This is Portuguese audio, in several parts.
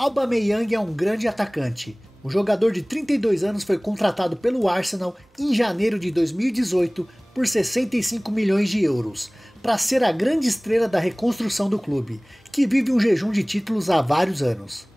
Aubameyang é um grande atacante. O jogador de 32 anos foi contratado pelo Arsenal em janeiro de 2018 por 65 milhões de euros, para ser a grande estrela da reconstrução do clube, que vive um jejum de títulos há vários anos.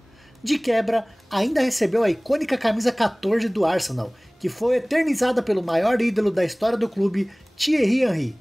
De quebra, ainda recebeu a icônica camisa 14 do Arsenal, que foi eternizada pelo maior ídolo da história do clube, Thierry Henry.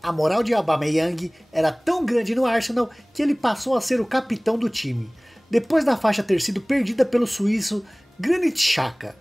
A moral de Aubameyang era tão grande no Arsenal que ele passou a ser o capitão do time, depois da faixa ter sido perdida pelo suíço Granit Xhaka.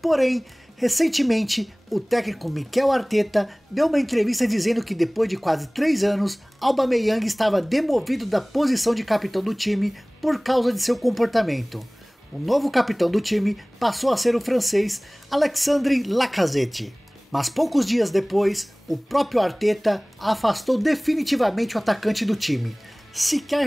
Porém, recentemente, o técnico Mikel Arteta deu uma entrevista dizendo que depois de quase 3 anos, Aubameyang estava demovido da posição de capitão do time por causa de seu comportamento. O novo capitão do time passou a ser o francês Alexandre Lacazette. Mas poucos dias depois, o próprio Arteta afastou definitivamente o atacante do time, sequer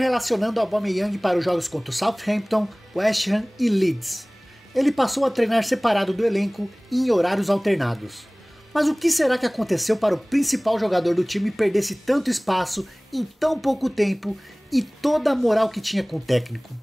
relacionando Aubameyang para os jogos contra o Southampton, West Ham e Leeds. Ele passou a treinar separado do elenco e em horários alternados. Mas o que será que aconteceu para o principal jogador do time perder-se tanto espaço em tão pouco tempo e toda a moral que tinha com o técnico?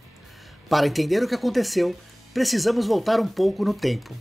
Para entender o que aconteceu, precisamos voltar um pouco no tempo.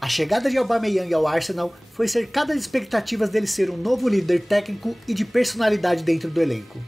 A chegada de Aubameyang ao Arsenal foi cercada de expectativas dele ser um novo líder técnico e de personalidade dentro do elenco.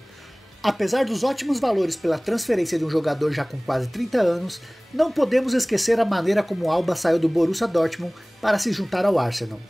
Apesar dos ótimos valores pela transferência de um jogador já com quase 30 anos, não podemos esquecer a maneira como Alba saiu do Borussia Dortmund para se juntar ao Arsenal.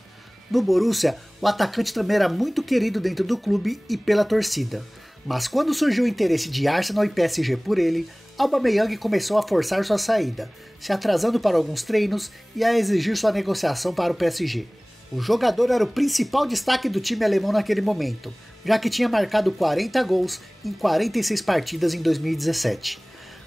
No Borussia, o atacante também era muito querido dentro do clube e pela torcida. Mas quando surgiu o interesse de Arsenal e PSG por ele, Aubameyang começou a forçar sua saída, se atrasando para alguns treinos e a exigir sua negociação para o PSG. O jogador era o principal destaque do time alemão naquele momento, já que tinha marcado 40 gols em 46 partidas em 2017.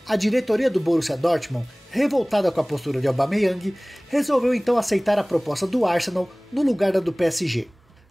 A diretoria do Borussia Dortmund, revoltada com a postura de Aubameyang, resolveu então aceitar a proposta do Arsenal no lugar da do PSG.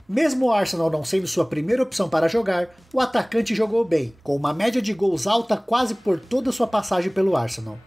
Mesmo o Arsenal não sendo sua primeira opção para jogar, o atacante jogou bem, com uma média de gols alta quase por toda sua passagem pelo Arsenal.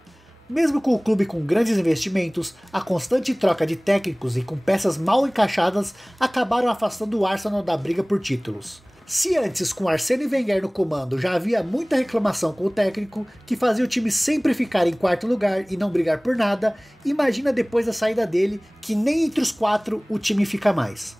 Mesmo com o clube com grandes investimentos, a constante troca de técnicos e com peças mal encaixadas acabaram afastando o Arsenal da briga por títulos. Se antes com Arsene Wenger no comando já havia muita reclamação com o técnico, que fazia o time sempre ficar em quarto lugar e não brigar por nada, imagina depois da saída dele, que nem entre os quatro o time fica mais.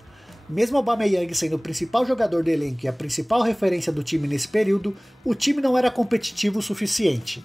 Mesmo Aubameyang sendo o principal jogador do elenco e a principal referência do time nesse período, o time não era competitivo o suficiente.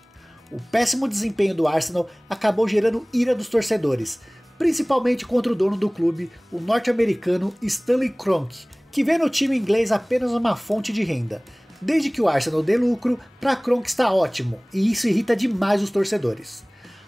O péssimo desempenho do Arsenal acabou gerando ira dos torcedores, principalmente contra o dono do clube, o norte-americano Stanley Kroenke, que vê no time inglês apenas uma fonte de renda. Desde que o Arsenal dê lucro, para Kroenke está ótimo, e isso irrita demais os torcedores.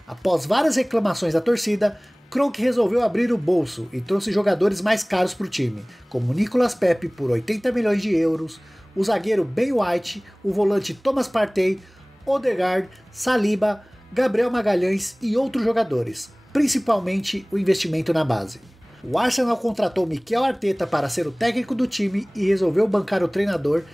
Após várias reclamações da torcida, Kroenke resolveu abrir o bolso e trouxe jogadores mais caros para o time, como Nicolas Pepe por 80 milhões de euros, o zagueiro Ben White, o volante Thomas Partey, Odegaard, Saliba, Gabriel Magalhães e outros jogadores, principalmente o investimento na base. O Arsenal contratou Mikel Arteta para ser o técnico do time e resolveu bancar o treinador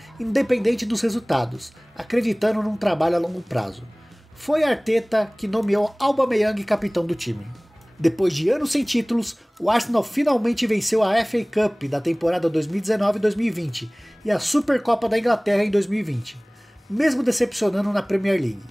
independente dos resultados, acreditando num trabalho a longo prazo. Foi Arteta que nomeou Aubameyang capitão do time. Depois de anos sem títulos, o Arsenal finalmente venceu a FA Cup da temporada 2019-2020 e a Supercopa da Inglaterra em 2020, mesmo decepcionando na Premier League.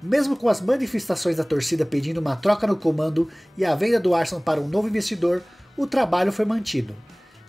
Mesmo com as manifestações da torcida pedindo uma troca no comando e a venda do Arsenal para um novo investidor, o trabalho foi mantido.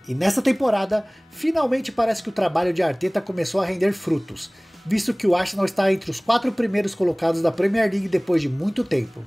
E nesta temporada, finalmente parece que o trabalho de Arteta começou a render frutos, visto que o Arsenal está entre os quatro primeiros colocados da Premier League depois de muito tempo.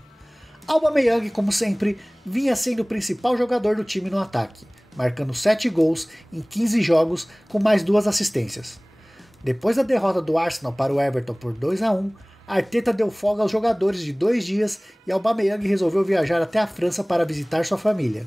Aubameyang, como sempre, vinha sendo o principal jogador do time no ataque, marcando 7 gols em 15 jogos com mais duas assistências. Depois da derrota do Arsenal para o Everton por 2 a 1, Arteta deu folga aos jogadores de dois dias e Aubameyang resolveu viajar até a França para visitar sua família.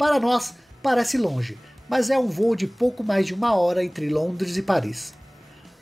Para nós, parece longe, mas é um voo de pouco mais de uma hora entre Londres e Paris.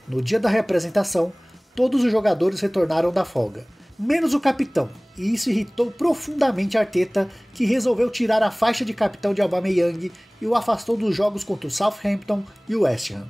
No dia da representação, todos os jogadores retornaram da folga menos o capitão, e isso irritou profundamente Arteta, que resolveu tirar a faixa de capitão de Aubameyang e o afastou dos jogos contra o Southampton e o West Ham.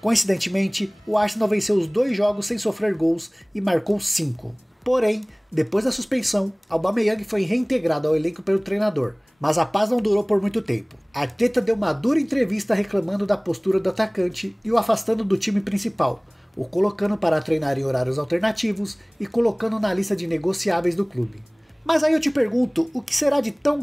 Coincidentemente, o Arsenal venceu os dois jogos sem sofrer gols e marcou cinco. Porém, depois da suspensão, Aubameyang foi reintegrado ao elenco pelo treinador, mas a paz não durou por muito tempo. Arteta deu uma dura entrevista reclamando da postura do atacante e o afastando do time principal, o colocando para treinar em horários alternativos e colocando na lista de negociáveis do clube. Mas aí eu te pergunto, o que será de tão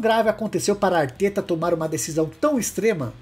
grave aconteceu para Arteta tomar uma decisão tão extrema?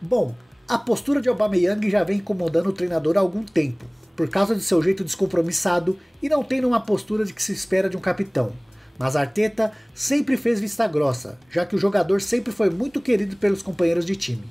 Bom, a postura de Aubameyang já vem incomodando o treinador há algum tempo, por causa de seu jeito descompromissado e não tendo uma postura de que se espera de um capitão. Mas Arteta sempre fez vista grossa, já que o jogador sempre foi muito querido pelos companheiros de time.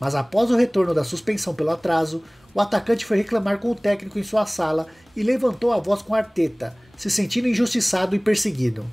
Mas após o retorno da suspensão pelo atraso, o atacante foi reclamar com o técnico em sua sala e levantou a voz com Arteta, se sentindo injustiçado e perseguido.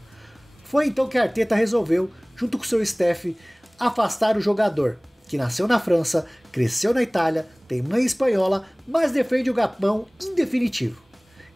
Foi então que Arteta resolveu, junto com seu staff, afastar o jogador, que nasceu na França, cresceu na Itália, tem mãe espanhola, mas defende o Gapão em definitivo.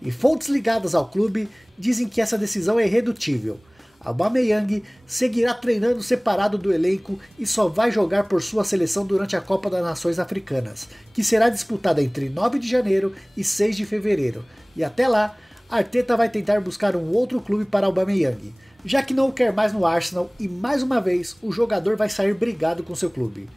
E fontes ligadas ao clube dizem que essa decisão é irredutível. Aubameyang seguirá treinando separado do elenco e só vai jogar por sua seleção durante a Copa das Nações Africanas, que será disputada entre 9 de janeiro e 6 de fevereiro. E até lá, Arteta vai tentar buscar um outro clube para Aubameyang, já que não o quer mais no Arsenal e mais uma vez o jogador vai sair brigado com seu clube.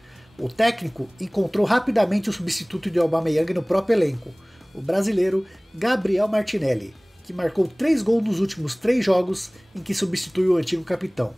O técnico encontrou rapidamente o substituto de Aubameyang no próprio elenco, o brasileiro Gabriel Martinelli, que marcou três gols nos últimos três jogos em que substituiu o antigo capitão.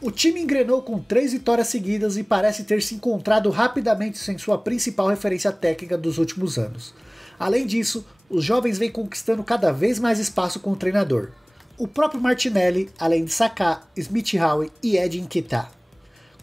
O time engrenou com três vitórias seguidas e parece ter se encontrado rapidamente sem sua principal referência técnica dos últimos anos. Além disso, os jovens vêm conquistando cada vez mais espaço com o treinador. O próprio Martinelli, além de Saka, Smith Howe e Ed Nketiah.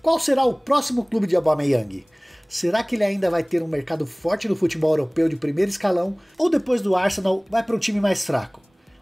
Qual será o próximo clube de Aubameyang? Será que ele ainda vai ter um mercado forte no futebol europeu de primeiro escalão? Ou depois do Arsenal vai para um time mais fraco?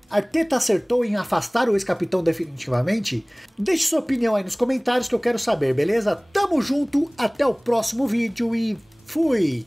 Arteta acertou em afastar o ex-capitão definitivamente? Deixe sua opinião aí nos comentários que eu quero saber, beleza? Tamo junto, até o próximo vídeo e fui!